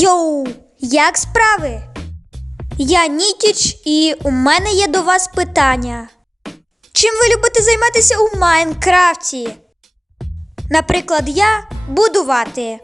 Йоу, як справи? Я Нітіч, і у мене є до вас питання. Чим ви любите займатися у Майнкрафті? Наприклад, я будувати.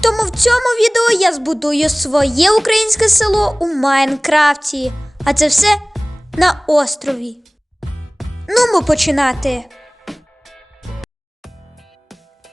Тому в цьому відео я збудую своє українське село у Майнкрафті, а це все на острові. Ну, починати.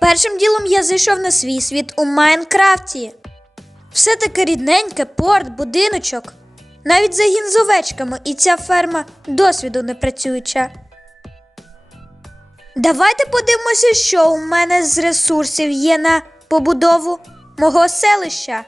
Першим ділом я зайшов на свій світ у Майнкрафті. Все таке рідненьке, порт, будиночок. Навіть загін з овечками і ця ферма досвіду не працююча. Давайте подивимося, що у мене з ресурсів є на побудову мого селища.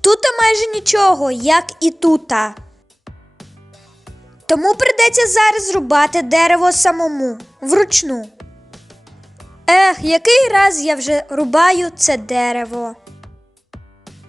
Тут майже нічого, як і тута. Тому придеться зараз зрубати дерево самому вручну. Ех, який раз я вже рубаю це дерево.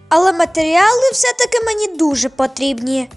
Але матеріали все-таки мені дуже потрібні.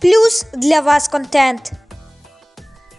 Плюс для вас контент.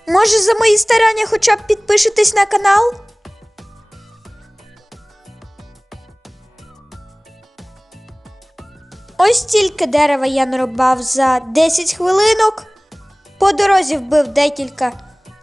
Може, за мої старання хоча б підпишетесь на канал? Ось стільки дерева я нарубав за 10 хвилинок. По дорозі вбив декілька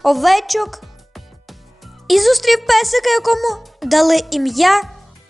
овечок і зустрів песика, якому дали ім'я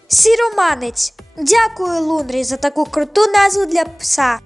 Сіроманець. Дякую, Лунрі, за таку круту назву для пса.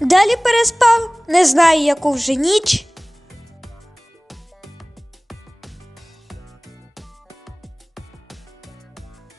Далі переспав, не знаю, яку вже ніч.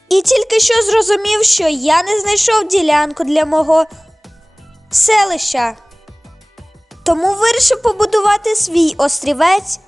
І тільки що зрозумів, що я не знайшов ділянку для мого селища. Тому вирішив побудувати свій острівець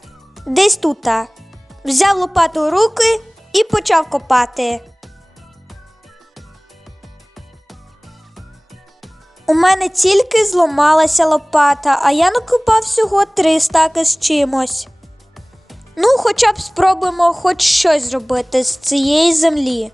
десь тут. Взяв лопату у руки і почав копати. У мене тільки зламалася лопата, а я накопав всього три стаки з чимось. Ну, хоча б спробуємо хоч щось зробити з цієї землі.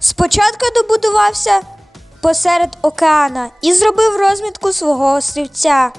Спочатку добудувався посеред океана і зробив розмітку свого острівця.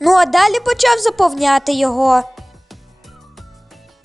Ну а далі почав заповняти його,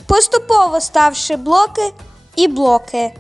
поступово ставши блоки і блоки.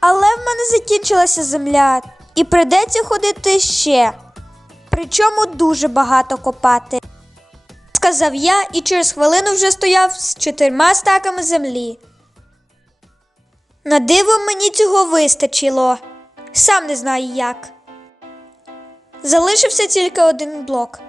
Але в мене закінчилася земля, і придеться ходити ще, причому дуже багато копати. Сказав я і через хвилину вже стояв з чотирма стаками землі. На диво мені цього вистачило. Сам не знаю як. Залишився тільки один блок,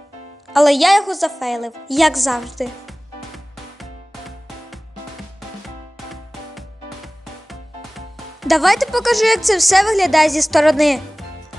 але я його зафейлив, як завжди. Давайте покажу, як це все виглядає зі сторони.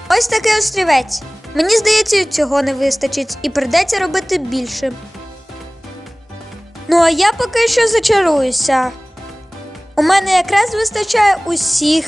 Ось такий острівець. Мені здається, цього не вистачить і придеться робити більше. Ну а я поки що зачаруюся. У мене якраз вистачає усіх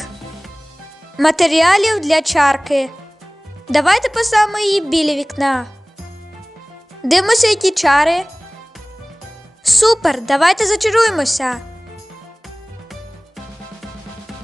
матеріалів для чарки. Давайте поставимо її біля вікна. Дивимося, які чари. Супер! Давайте зачаруємося.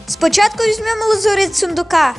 Спочатку візьмемо лазурит сундука,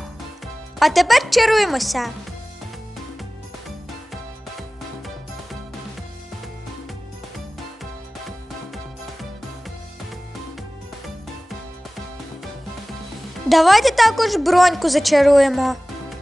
а тепер чаруємося. Давайте також броньку зачаруємо.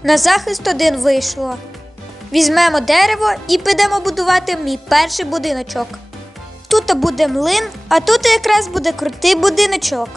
На захист один вийшло. Візьмемо дерево і підемо будувати мій перший будиночок. Тут буде млин, а тут якраз буде крутий будиночок.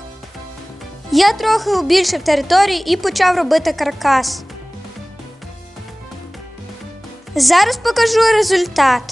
Я трохи убільшив територію і почав робити каркас. Зараз покажу результат.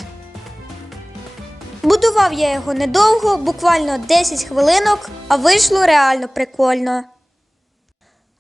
Будував я його недовго, буквально 10 хвилинок, а вийшло реально прикольно.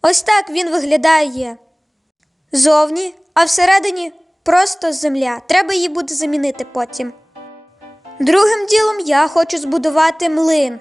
Ось так він виглядає зовні, а всередині просто земля. Треба її буде замінити потім. Другим ділом я хочу збудувати млин.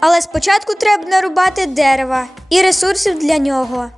Але спочатку треба нарубати дерева і ресурсів для нього.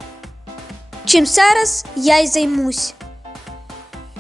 Чим зараз я й займусь.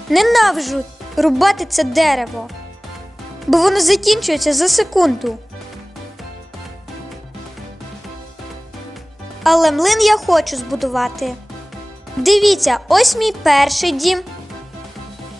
Ненавижу рубати це дерево, бо воно закінчується за секунду. Але млин я хочу збудувати. Дивіться, ось мій перший дім.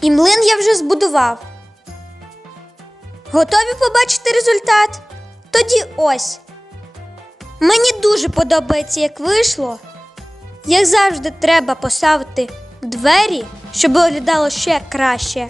І млин я вже збудував. Готові побачити результат? Тоді ось. Мені дуже подобається, як вийшло. Як завжди, треба поставити двері, щоб виглядало ще краще.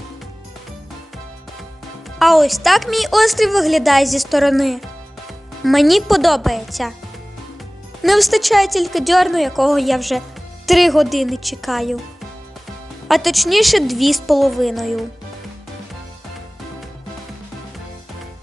А ось так мій острів виглядає зі сторони. Мені подобається. Не вистачає тільки дьорну, якого я вже три години чекаю. А точніше, дві з половиною.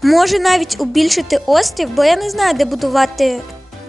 Може навіть убільшити острів, бо я не знаю, де будувати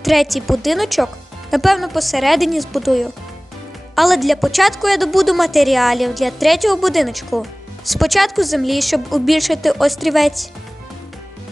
третій будиночок. Напевно, посередині збудую. Але для початку я добуду матеріалів для третього будиночку. Спочатку землі, щоб убільшити острівець,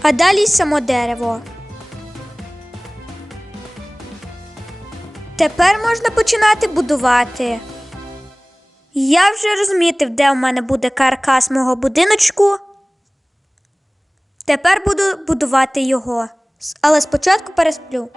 а далі само дерево. Тепер можна починати будувати. Я вже розмітив, де у мене буде каркас мого будиночку. Тепер буду будувати його. Але спочатку пересплю.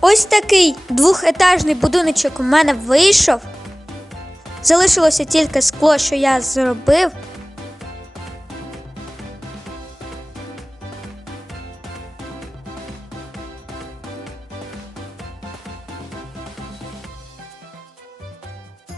Ось такий двохетажний будиночок у мене вийшов. Залишилося тільки скло, що я зробив.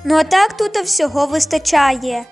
Ну а так тут всього вистачає.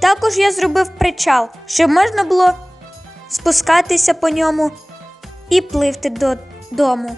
Також я зробив причал, щоб можна було спускатися по ньому і пливти додому.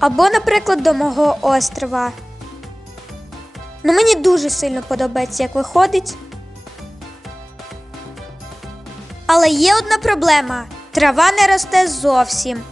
Або, наприклад, до мого острова. Ну, мені дуже сильно подобається, як виходить. Але є одна проблема: трава не росте зовсім.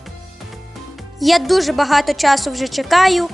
Я дуже багато часу вже чекаю.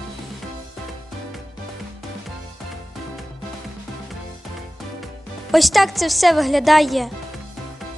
Ось так це все виглядає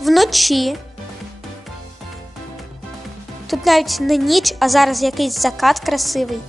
вночі. Тут навіть не ніч, а зараз якийсь закат красивий.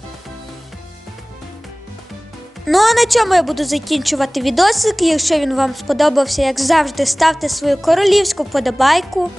Ну а на цьому я буду закінчувати відосик. Якщо він вам сподобався, як завжди, ставте свою королівську вподобайку.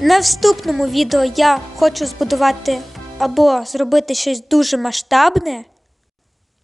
На вступному відео я хочу збудувати або зробити щось дуже масштабне,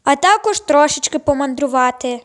а також трошечки помандрувати.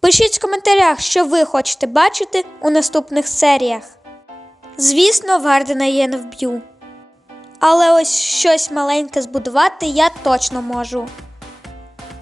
Пишіть в коментарях, що ви хочете бачити у наступних серіях. Звісно, Вардена я не вб'ю. Але ось щось маленьке збудувати я точно можу.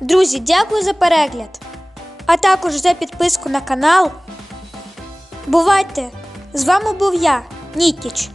Друзі, дякую за перегляд, а також за підписку на канал. Бувайте! З вами був я, Нікіч.